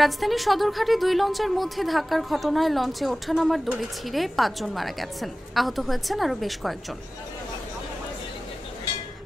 রাজধানীর সদরঘাটে দুই লঞ্চের মধ্যে ধাক্কার ঘটনায় লঞ্চে ওঠানামার দড়ি ছিঁড়ে পাঁচজন মারা গেছেন। আহত হয়েছেন আরও বেশ কয়েকজন।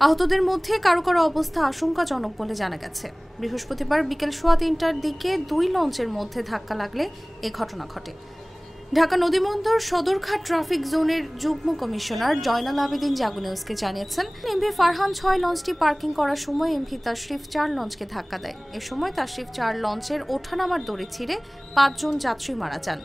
আহতদের মধ্যে কারও কারও অবস্থা আশঙ্কাজনক বলে জানা গেছে। বৃহস্পতিবার বিকেল সোয়া তিনটার দিকে দুই লঞ্চের মধ্যে ধাক্কা লাগলে এ ঘটনা ঘটে। ঢাকা নদীবন্দর সদরঘাট ট্রাফিক জোনের যুগ্ম কমিশনার জয়নাল আবেদিন জাগু নিউজকে জানিয়েছেন, এমভি ফারহান ছয় লঞ্চটি পার্কিং করার সময় এমভি তাশরিফ চার লঞ্চকে ধাক্কা দেয়। এ সময় তাশরিফ চার লঞ্চের ওঠানামার দড়ি ছিঁড়ে পাঁচজন যাত্রী মারা যান।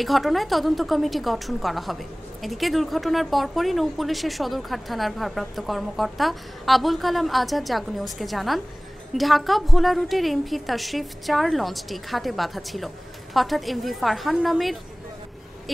এ ঘটনায় তদন্ত কমিটি গঠন করা হবে। এদিকে দুর্ঘটনার পরপরই নৌ পুলিশের সদরঘাট থানার ভারপ্রাপ্ত কর্মকর্তা আবুল কালাম আজাদ জাগু নিউজকে জানান, ঢাকা ভোলা রুটের এমভি তাশরিফ চার লঞ্চটি ঘাটে বাধা ছিল। হঠাৎ এমভি ফারহান নামের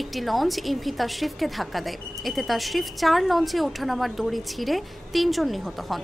একটি লঞ্চ এমভি তাশরিফকে ধাক্কা দেয়। এতে তাশরিফ চার লঞ্চে ওঠানামার দড়ি ছিঁড়ে তিনজন নিহত হন।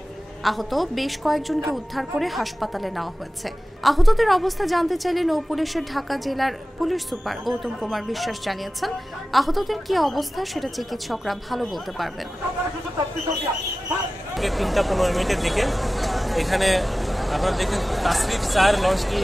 আহত বেশ কয়েকজনকে উদ্ধার করে হাসপাতালে নেওয়া হয়েছে। আহতদের অবস্থা জানতে চাইলে নৌ পুলিশের ঢাকা জেলার পুলিশ সুপার গৌতম কুমার বিশ্বাস জানিয়েছেন, আহতদের কি অবস্থা সেটা চিকিৎসকরা ভালো বলতে পারবেন। তিনটা পনেরো মিনিটের দিকে এখানে আপনারা দেখেন তাসরিফ চার লঞ্চটি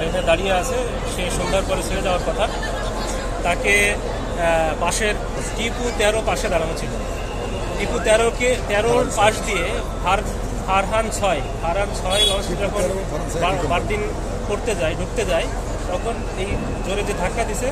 এখানে দাঁড়িয়ে আছে সে সন্ধ্যার পরে ছেড়ে যাওয়ার কথা। তাকে পাশের টিপু তেরো পাশে দাঁড়ানো ছিল। টিপু তেরোকে তেরোর পাশ দিয়ে ফার ফারহান ছয় ফারহান ছয় লঞ্চ যখন বার- বারদিন করতে যায় ঢুকতে যায় তখন এই জোরে যে ধাক্কা দিছে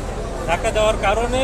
ধাক্কা দেওয়ার কারণে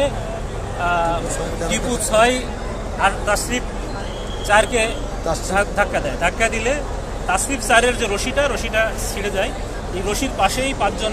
টিপু ছয় আর তাসরিফ চারকে ধাক্কা দেয়। ধাক্কা দিলে তাসরিফ চারের যে রশিটা রশিটা ছিঁড়ে যায়। এই রশির পাশেই পাঁচজন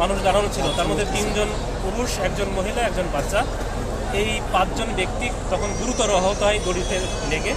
মানুষ দাঁড়ানো ছিল। তার মধ্যে তিনজন পুরুষ একজন মহিলা একজন বাচ্চা। এই পাঁচজন ব্যক্তি তখন গুরুতর আহত হয় দড়িতে লেগে।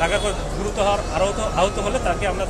লাগার পর গুরুতর হওয়ার আহত আহত হলে তাকে আমরা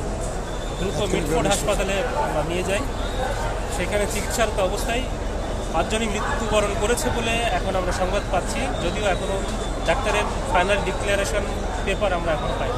দ্রুত মিটফোর্ড হাসপাতালে আমরা নিয়ে যাই। সেখানে চিকিৎসারত অবস্থায় পাঁচজনই মৃত্যুবরণ করেছে বলে এখন আমরা সংবাদ পাচ্ছি। যদিও এখনও ডাক্তারের ফাইনাল ডিক্লারেশন পেপার আমরা এখন পাই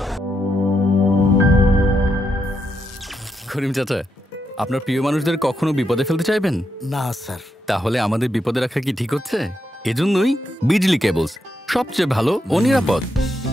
করিম চাচা আপনার প্রিয় মানুষদের কখনো বিপদে ফেলতে চাইবেন? না স্যার। তাহলে আমাদের বিপদে রাখা কি ঠিক হচ্ছে? এজন্যই বিজলি কেবলস সবচেয়ে ভালো ও নিরাপদ।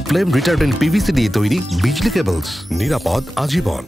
ফ্লেম রিটার্ডেন্ট পিভিসি দিয়ে তৈরি বিজলি কেবলস নিরাপদ আজীবন।